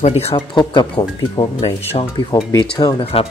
สวัสดีครับ พบกับผมพี่พบในช่องพี่พบบีเทิลนะครับ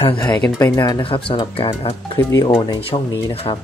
ห่างหายกันไปนานนะครับสำหรับการอัพคลิปวิดีโอในช่องนี้นะครับ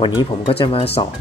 วันนี้ผมก็จะมาสอน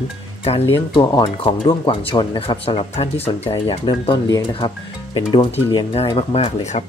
การเลี้ยงตัวอ่อนของด้วงกวางชนนะครับสำหรับท่านที่สนใจอยากเริ่มต้นเลี้ยงนะครับ เป็นด้วงที่เลี้ยงง่ายมาก ๆ เลยครับ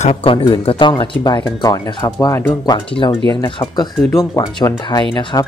ครับก่อนอื่นก็ต้องอธิบายกันก่อนนะครับ ว่าด้วงกวางที่เราเลี้ยงนะครับ ก็คือด้วงกวางชนไทยนะครับ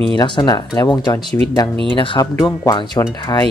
มีลักษณะและวงจรชีวิตดังนี้นะครับ ด้วงกวางชนไทย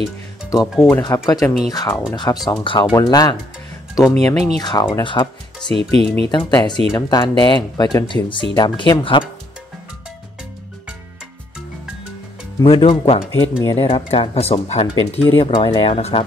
ตัวผู้นะครับก็จะมีเขานะครับสองเขาบนล่าง ตัวเมียไม่มีเขานะครับ สีปีกมีตั้งแต่สีน้ำตาลแดงไปจนถึงสีดำเข้มครับ เมื่อด้วงกว่างเพศเมียได้รับการผสมพันธุ์เป็นที่เรียบร้อยแล้วนะครับ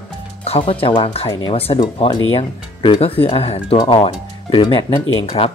เขาก็จะวางไข่ในวัสดุเพาะเลี้ยง หรือก็คืออาหารตัวอ่อน หรือแมทนั่นเองครับ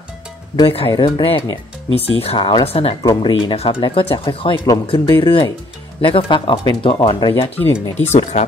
โดยไข่เริ่มแรกเนี่ยมีสีขาวลักษณะกลมรีนะครับ และก็จะค่อยๆ กลมขึ้นเรื่อยๆ และก็ฟักออกเป็นตัวอ่อนระยะที่ 1 ในที่สุดครับ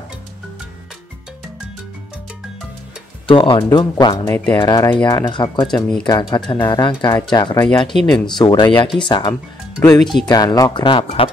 ตัวอ่อนด้วงกว่างในแต่ละระยะนะครับ ก็จะมีการพัฒนาร่างกายจากระยะที่ 1 สู่ระยะที่ 3 ด้วยวิธีการลอกคราบครับ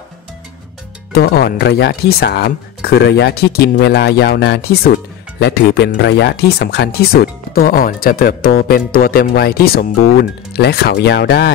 ตัวอ่อนระยะที่ 3 คือระยะที่กินเวลายาวนานที่สุด และถือเป็นระยะที่สำคัญที่สุด ตัวอ่อนจะเติบโตเป็นตัวเต็มวัยที่สมบูรณ์ และเขายาวได้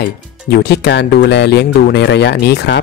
อยู่ที่การดูแลเลี้ยงดูในระยะนี้ครับ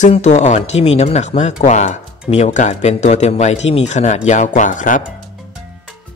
ซึ่งตัวอ่อนที่มีน้ำหนักมากกว่า มีโอกาสเป็นตัวเต็มวัยที่มีขนาดยาวกว่าครับ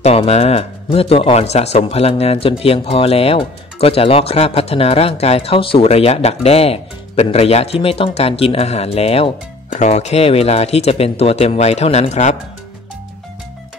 ต่อมาเมื่อตัวอ่อนสะสมพลังงานจนเพียงพอแล้ว ก็จะลอกคราบพัฒนาร่างกายเข้าสู่ระยะดักแด้ เป็นระยะที่ไม่ต้องการกินอาหารแล้ว รอแค่เวลาที่จะเป็นตัวเต็มวัยเท่านั้นครับ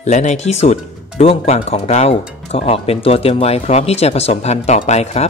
และในที่สุดด้วงกวางของเราก็ออกเป็นตัวเต็มวัยพร้อมที่จะผสมพันธุ์ต่อไปครับ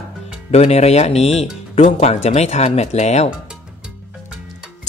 โดยในระยะนี้ด้วงกวางจะไม่ทานแมทแล้ว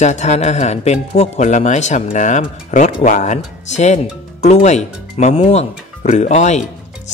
จะทานอาหารเป็นพวกผลไม้ฉ่ำน้ำรสหวาน เช่น กล้วย มะม่วง หรืออ้อย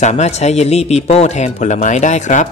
สามารถใช้เยลลี่ปีโป้แทนผลไม้ได้ครับ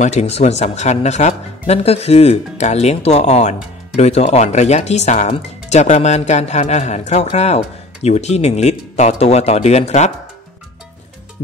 มาถึงส่วนสำคัญนะครับ นั่นก็คือการเลี้ยงตัวอ่อน โดยตัวอ่อนระยะที่ 3 จะประมาณการทานอาหารคร่าวๆ อยู่ที่ 1 ลิตร ต่อตัวต่อเดือนครับ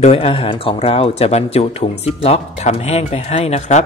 โดยอาหารของเราจะบรรจุถุงซิปล็อกทำแห้งไปให้นะครับ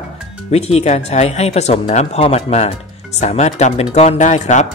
วิธีการใช้ให้ผสมน้ำพอหมาดๆ สามารถกำเป็นก้อนได้ครับ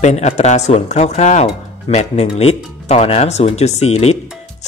เป็นอัตราส่วนคร่าวๆ แมท1ลิตร ต่อน้ำ 0.4 ลิตร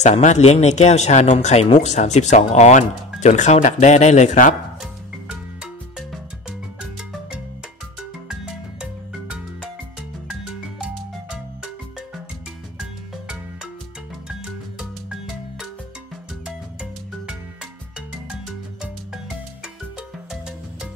สามารถเลี้ยงในแก้วชานมไข่มุก 32 ออน จนเข้าดักแด้ได้เลยครับ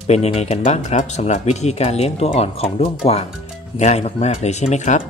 เป็นยังไงกันบ้างครับสำหรับวิธีการเลี้ยงตัวอ่อนของด้วงกวาง ง่ายมากๆเลยใช่ไหมครับ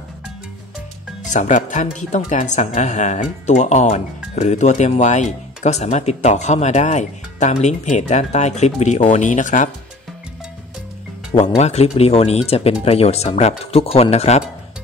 สำหรับท่านที่ต้องการสั่งอาหาร ตัวอ่อน หรือตัวเต็มวัยก็สามารถติดต่อเข้ามาได้ ตามลิงก์เพจด้านใต้คลิปวิดีโอนี้นะครับ หวังว่าคลิปวิดีโอนี้จะเป็นประโยชน์สำหรับทุกๆ คนนะครับ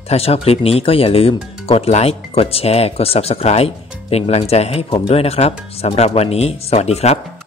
ถ้าชอบคลิปนี้ก็อย่าลืม กดไลค์กดแชร์ กด Subscribe เป็นกำลังใจให้ผมด้วยนะครับสำหรับวันนี้ สวัสดีครับ